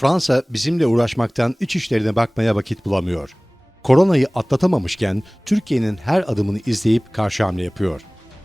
Fransa bizimle uğraşmaktan iç işlerine bakmaya vakit bulamıyor. Koronayı atlatamamışken Türkiye'nin her adımını izleyip karşı hamle yapıyor.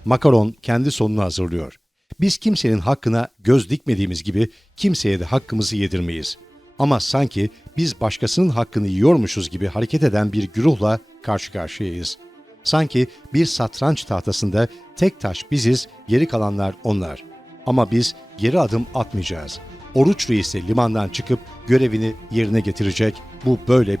Macron kendi sonunu hazırlıyor. Biz kimsenin hakkına göz dikmediğimiz gibi kimseye de hakkımızı yedirmeyiz. Ama sanki biz başkasının hakkını yiyormuşuz gibi hareket eden bir güruhla karşı karşıyayız. Sanki bir satranç tahtasında tek taş biziz, geri kalanlar onlar. Ama biz geri adım atmayacağız. Oruç Reis de limandan çıkıp görevini yerine getirecek. Bu böyle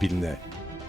biline.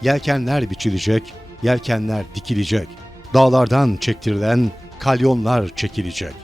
Yelkenler biçilecek, yelkenler dikilecek. Dağlardan çektirilen kalyonlar çekilecek.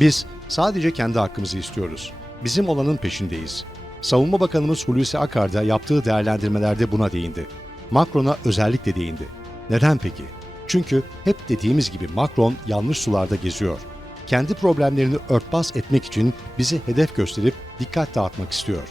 Biz sadece kendi hakkımızı istiyoruz. Bizim olanın peşindeyiz. Savunma Bakanımız Hulusi Akar da yaptığı değerlendirmelerde buna değindi. Macron'a özellikle değindi. Neden peki? Çünkü hep dediğimiz gibi Macron yanlış sularda geziyor. Kendi problemlerini örtbas etmek için bizi hedef gösterip dikkat dağıtmak istiyor.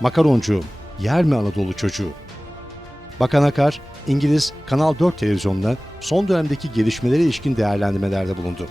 Makaroncuğum, yer mi Anadolu çocuğu? Bakan Akar, İngiliz Kanal 4 televizyonuna son dönemdeki gelişmelere ilişkin değerlendirmelerde bulundu.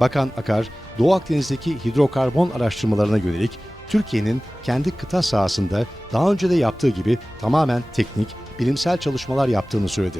Bakan Akar, Doğu Akdeniz'deki hidrokarbon araştırmalarına yönelik Türkiye'nin kendi kıta sahasında daha önce de yaptığı gibi tamamen teknik, bilimsel çalışmalar yaptığını söyledi.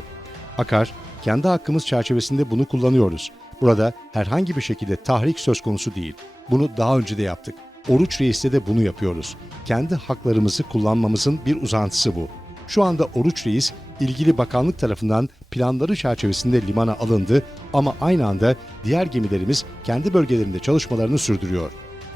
Akar, kendi hakkımız çerçevesinde bunu kullanıyoruz. Burada herhangi bir şekilde tahrik söz konusu değil. Bunu daha önce de yaptık. Oruç Reis'te de bunu yapıyoruz. Kendi haklarımızı kullanmamızın bir uzantısı bu. Şu anda Oruç Reis ilgili bakanlık tarafından planları çerçevesinde limana alındı ama aynı anda diğer gemilerimiz kendi bölgelerinde çalışmalarını sürdürüyor.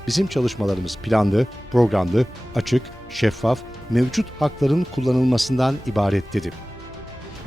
Bizim çalışmalarımız planlı, programlı, açık, şeffaf, mevcut hakların kullanılmasından ibaret dedi.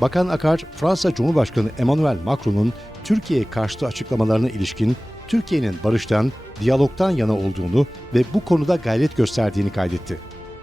Bakan Akar, Fransa Cumhurbaşkanı Emmanuel Macron'un Türkiye'ye karşıtı açıklamalarına ilişkin Türkiye'nin barıştan, diyalogtan yana olduğunu ve bu konuda gayret gösterdiğini kaydetti.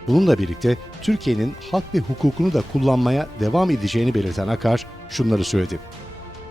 Bununla birlikte Türkiye'nin hak ve hukukunu da kullanmaya devam edeceğini belirten Akar şunları söyledi.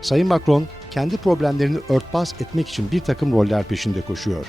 Sayın Macron kendi problemlerini örtbas etmek için bir takım roller peşinde koşuyor.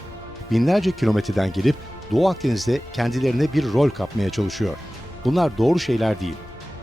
Binlerce kilometreden gelip Doğu Akdeniz'de kendilerine bir rol kapmaya çalışıyor. Bunlar doğru şeyler değil.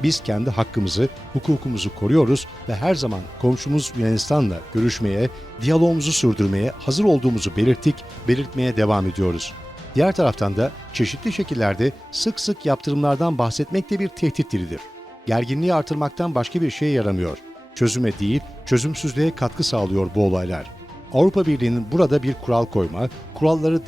Biz kendi hakkımızı, hukukumuzu koruyoruz ve her zaman komşumuz Yunanistan'la görüşmeye, diyalogumuzu sürdürmeye hazır olduğumuzu belirttik, belirtmeye devam ediyoruz. Diğer taraftan da çeşitli şekillerde sık sık yaptırımlardan bahsetmek de bir tehdit dilidir. Gerginliği artırmaktan başka bir şeye yaramıyor. Çözüme değil, çözümsüzlüğe katkı sağlıyor bu olaylar. Avrupa Birliği'nin burada bir kural koyma, kuralları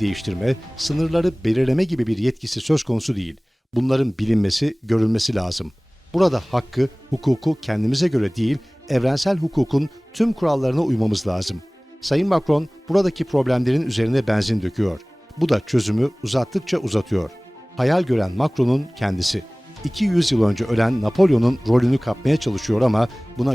değiştirme, sınırları belirleme gibi bir yetkisi söz konusu değil. Bunların bilinmesi, görülmesi lazım. Burada hakkı, hukuku kendimize göre değil, evrensel hukukun tüm kurallarına uymamız lazım. Sayın Macron buradaki problemlerin üzerine benzin döküyor. Bu da çözümü uzattıkça uzatıyor. Hayal gören Macron'un kendisi. 200 yıl önce ölen Napolyon'un rolünü kapmaya çalışıyor ama buna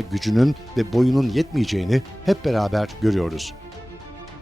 gücünün ve boyunun yetmeyeceğini hep beraber görüyoruz.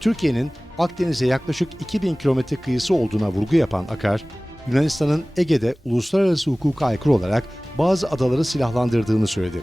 Türkiye'nin Akdeniz'e yaklaşık 2000 kilometre kıyısı olduğuna vurgu yapan Akar, Yunanistan'ın Ege'de uluslararası hukuka aykırı olarak bazı adaları silahlandırdığını söyledi.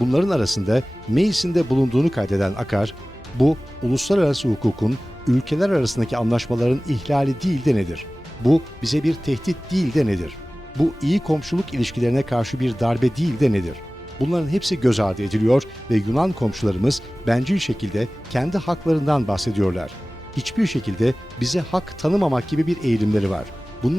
Bunların arasında Meis'in de bulunduğunu kaydeden Akar, bu uluslararası hukukun ülkeler arasındaki anlaşmaların ihlali değil de nedir? Bu bize bir tehdit değil de nedir? Bu iyi komşuluk ilişkilerine karşı bir darbe değil de nedir? Bunların hepsi göz ardı ediliyor ve Yunan komşularımız bencil şekilde kendi haklarından bahsediyorlar. Hiçbir şekilde bize hak tanımamak gibi bir eğilimleri var. Bunun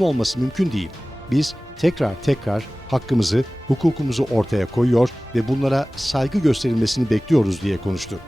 olması mümkün değil. Biz tekrar tekrar hakkımızı, hukukumuzu ortaya koyuyor ve bunlara saygı gösterilmesini bekliyoruz diye konuştu.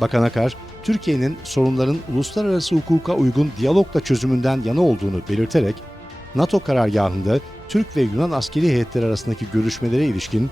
Bakan Akar, Türkiye'nin sorunların uluslararası hukuka uygun diyalogla çözümünden yana olduğunu belirterek, NATO karargahında Türk ve Yunan askeri heyetleri arasındaki görüşmelere ilişkin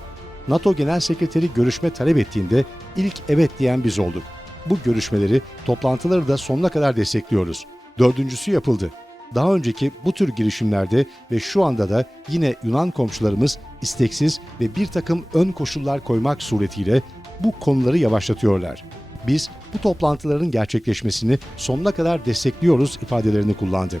NATO Genel Sekreteri görüşme talep ettiğinde ilk evet diyen biz olduk. Bu görüşmeleri, toplantıları da sonuna kadar destekliyoruz. Dördüncüsü yapıldı. Daha önceki bu tür girişimlerde ve şu anda da yine Yunan komşularımız isteksiz ve bir takım ön koşullar koymak suretiyle bu konuları yavaşlatıyorlar. Biz bu toplantıların gerçekleşmesini sonuna kadar destekliyoruz ifadelerini kullandı.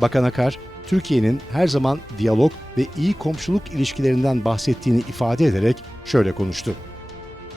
Bakan Akar, Türkiye'nin her zaman diyalog ve iyi komşuluk ilişkilerinden bahsettiğini ifade ederek şöyle konuştu.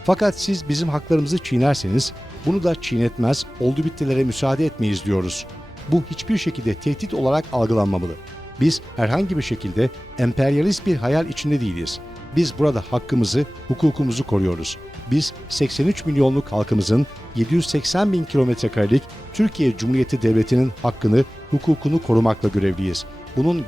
Fakat siz bizim haklarımızı çiğnerseniz bunu da çiğnetmez, oldu bittilere müsaade etmeyiz diyoruz. Bu hiçbir şekilde tehdit olarak algılanmamalı. Biz herhangi bir şekilde emperyalist bir hayal içinde değiliz. Biz burada hakkımızı, hukukumuzu koruyoruz. Biz 83 milyonluk halkımızın 780 bin kilometre karelik Türkiye Cumhuriyeti Devleti'nin hakkını, hukukunu korumakla görevliyiz. Bunun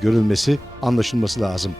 görülmesi, anlaşılması lazım.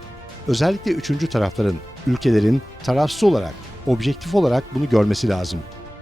Özellikle üçüncü tarafların, ülkelerin tarafsız olarak, objektif olarak bunu görmesi lazım.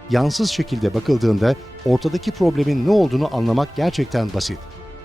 Yansız şekilde bakıldığında ortadaki problemin ne olduğunu anlamak gerçekten basit.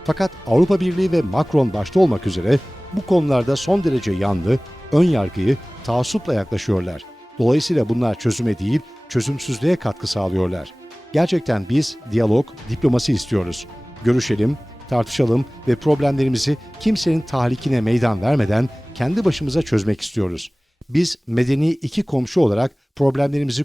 Fakat Avrupa Birliği ve Macron başta olmak üzere bu konularda son derece yanlı, ön yargıyı, taassupla yaklaşıyorlar. Dolayısıyla bunlar çözüme değil, çözümsüzlüğe katkı sağlıyorlar. Gerçekten biz diyalog, diplomasi istiyoruz. Görüşelim, tartışalım ve problemlerimizi kimsenin tahlikine meydan vermeden kendi başımıza çözmek istiyoruz. Biz medeni iki komşu olarak problemlerimizi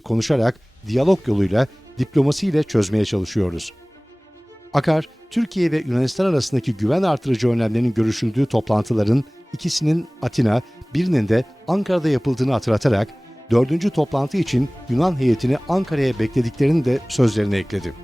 konuşarak diyalog yoluyla, diplomasiyle çözmeye çalışıyoruz. Akar, Türkiye ve Yunanistan arasındaki güven artırıcı önlemlerin görüşüldüğü toplantıların ikisinin Atina, birinin de Ankara'da yapıldığını hatırlatarak dördüncü toplantı için Yunan heyetini Ankara'ya beklediklerini de sözlerine ekledi.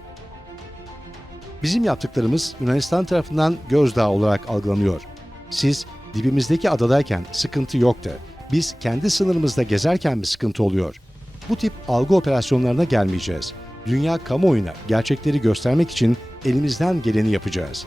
Bizim yaptıklarımız Yunanistan tarafından gözdağı olarak algılanıyor. Siz dibimizdeki adadayken sıkıntı yok da biz kendi sınırımızda gezerken mi sıkıntı oluyor? Bu tip algı operasyonlarına gelmeyeceğiz. Dünya kamuoyuna gerçekleri göstermek için elimizden geleni yapacağız.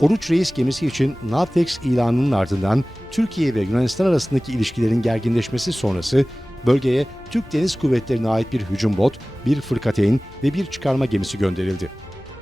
Oruç Reis gemisi için Navtex ilanının ardından Türkiye ve Yunanistan arasındaki ilişkilerin gerginleşmesi sonrası bölgeye Türk Deniz Kuvvetleri'ne ait bir hücum bot, bir fırkateyn ve bir çıkarma gemisi gönderildi.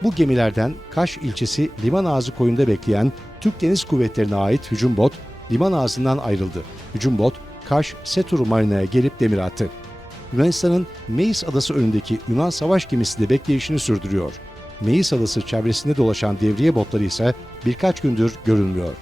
Bu gemilerden Kaş ilçesi liman ağzı koyunda bekleyen Türk Deniz Kuvvetleri'ne ait hücum bot liman ağzından ayrıldı. Hücum bot Kaş Setur Marina'ya gelip demir attı. Yunanistan'ın Meis adası önündeki Yunan savaş gemisi de bekleyişini sürdürüyor. Meis adası çevresinde dolaşan devriye botları ise birkaç gündür görünmüyor.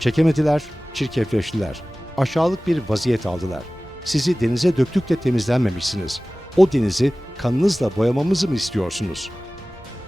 Çekemediler, çirkefleştiler. Aşağılık bir vaziyet aldılar. Sizi denize döktük de temizlenmemişsiniz. O denizi kanınızla boyamamızı mı istiyorsunuz?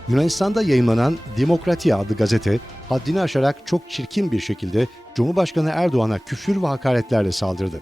Yunanistan'da yayınlanan Demokratia adlı gazete haddini aşarak çok çirkin bir şekilde Cumhurbaşkanı Erdoğan'a küfür ve hakaretlerle saldırdı.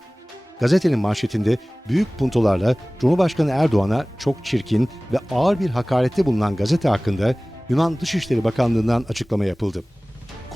Gazetenin manşetinde büyük puntolarla Cumhurbaşkanı Erdoğan'a çok çirkin ve ağır bir hakarette bulunan gazete hakkında Yunan Dışişleri Bakanlığı'ndan açıklama yapıldı.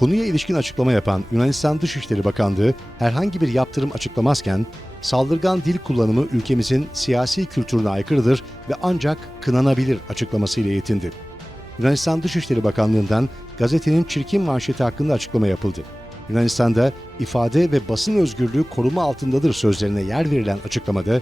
Konuya ilişkin açıklama yapan Yunanistan Dışişleri Bakanlığı herhangi bir yaptırım açıklamazken saldırgan dil kullanımı ülkemizin siyasi kültürüne aykırıdır ve ancak kınanabilir açıklamasıyla yetindi. Yunanistan Dışişleri Bakanlığı'ndan gazetenin çirkin manşeti hakkında açıklama yapıldı. Yunanistan'da ifade ve basın özgürlüğü koruma altındadır sözlerine yer verilen açıklamada,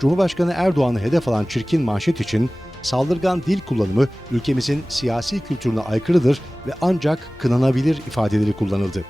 Cumhurbaşkanı Erdoğan'ı hedef alan çirkin manşet için saldırgan dil kullanımı ülkemizin siyasi kültürüne aykırıdır ve ancak kınanabilir ifadeleri kullanıldı.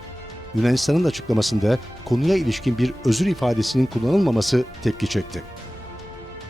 Yunanistan'ın açıklamasında konuya ilişkin bir özür ifadesinin kullanılmaması tepki çekti.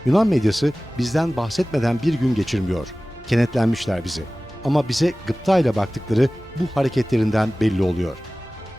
Yunan medyası bizden bahsetmeden bir gün geçirmiyor. Kenetlenmişler bizi. Ama bize gıptayla baktıkları bu hareketlerinden belli oluyor.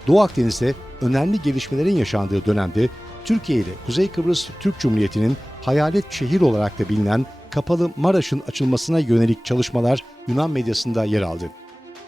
Doğu Akdeniz'de önemli gelişmelerin yaşandığı dönemde Türkiye ile Kuzey Kıbrıs Türk Cumhuriyeti'nin hayalet şehir olarak da bilinen Kapalı Maraş'ın açılmasına yönelik çalışmalar Yunan medyasında yer aldı.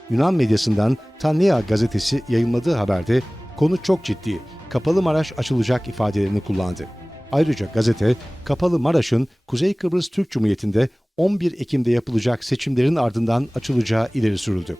Yunan medyasından Tanea gazetesi yayınladığı haberde konu çok ciddi, Kapalı Maraş açılacak ifadelerini kullandı. Ayrıca gazete, Kapalı Maraş'ın Kuzey Kıbrıs Türk Cumhuriyeti'nde 11 Ekim'de yapılacak seçimlerin ardından açılacağı ileri sürüldü.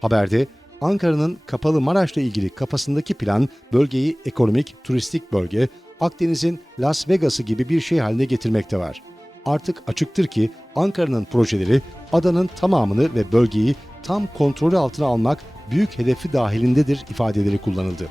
Haberde Ankara'nın Kapalı Maraş'la ilgili kafasındaki plan bölgeyi ekonomik, turistik bölge, Akdeniz'in Las Vegas'ı gibi bir şey haline getirmekte var. Artık açıktır ki Ankara'nın projeleri adanın tamamını ve bölgeyi tam kontrolü altına almak büyük hedefi dahilindedir ifadeleri kullanıldı.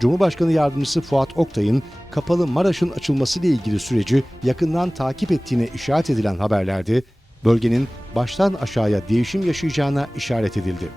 Cumhurbaşkanı Yardımcısı Fuat Oktay'ın Kapalı Maraş'ın açılması ile ilgili süreci yakından takip ettiğine işaret edilen haberlerde bölgenin baştan aşağıya değişim yaşayacağına işaret edildi.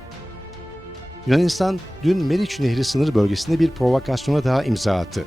Yunanistan dün Meriç Nehri sınır bölgesinde bir provokasyona daha imza attı.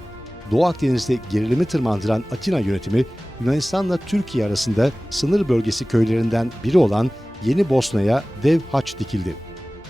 Doğu Akdeniz'de gerilimi tırmandıran Atina yönetimi Yunanistan'la Türkiye arasında sınır bölgesi köylerinden biri olan Yeni Bosna'ya dev haç dikildi.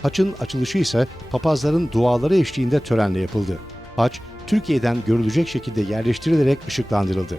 Haçın açılışı ise papazların duaları eşliğinde törenle yapıldı. Haç, Türkiye'den görülecek şekilde yerleştirilerek ışıklandırıldı.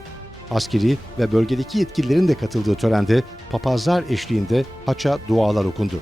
Askeri ve bölgedeki yetkililerin de katıldığı törende papazlar eşliğinde haça dualar okundu.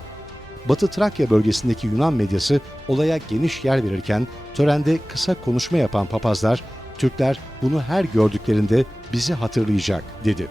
Batı Trakya bölgesindeki Yunan medyası olaya geniş yer verirken törende kısa konuşma yapan papazlar, Türkler bunu her gördüklerinde bizi hatırlayacak dedi.